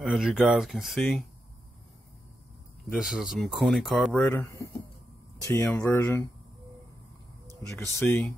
as you guys can see, this is a Mikuni carburetor, TM version. As you can see,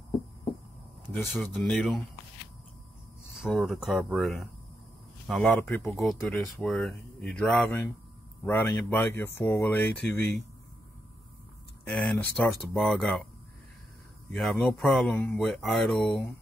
this is the needle for the carburetor. Now, a lot of people go through this where you're driving, riding your bike, your four-wheeler ATV, and it starts to bog out. You have no problem with idle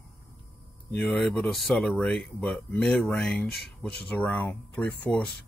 you're able to accelerate, but mid-range, which is around three-fourths,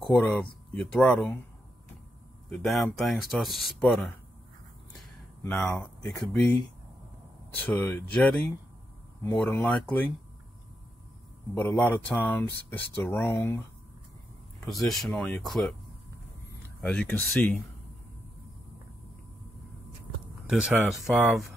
quarter of your throttle, the damn thing starts to sputter. Now, it could be to jetting, more than likely, but a lot of times it's the wrong position on your clip. As you can see, this has five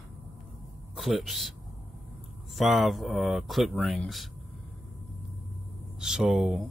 clips five uh, clip rings. So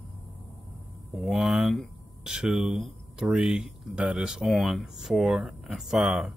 one, two, three that is on, four and five.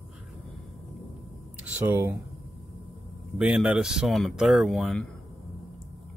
So being that it's on the third one,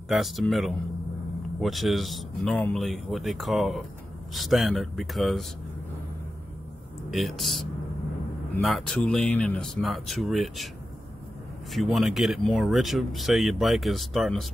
that's the middle, which is normally what they call standard because it's not too lean and it's not too rich. If you want to get it more richer, say your bike is starting to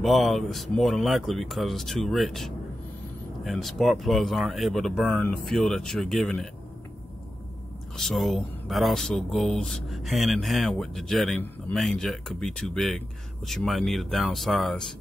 bog, it's more than likely because it's too rich. And spark plugs aren't able to burn the fuel that you're giving it. So that also goes hand in hand with the jetting. The main jet could be too big, but you might need a downsize,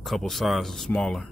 a couple sizes smaller.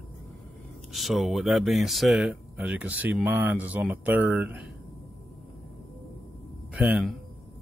So with that being said, as you can see, mine is on the third pin,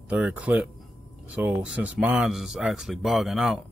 third clip. So since mine is actually bogging out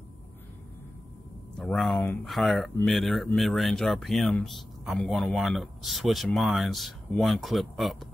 around higher mid mid range RPMs, I'm going to wind up switching mines one clip up,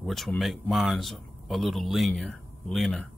which will make mines a little leaner, leaner.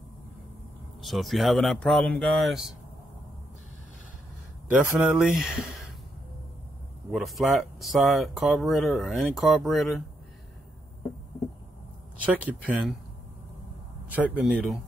So if you're having that problem, guys, definitely with a flat side carburetor or any carburetor, check your pin, check the needle,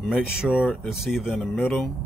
make sure it's either in the middle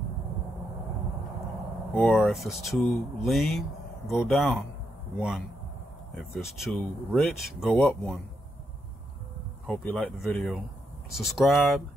or if it's too lean, go down one. If it's too rich, go up one. Hope you like the video. Subscribe.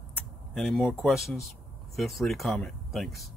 Any more questions? Feel free to comment. Thanks.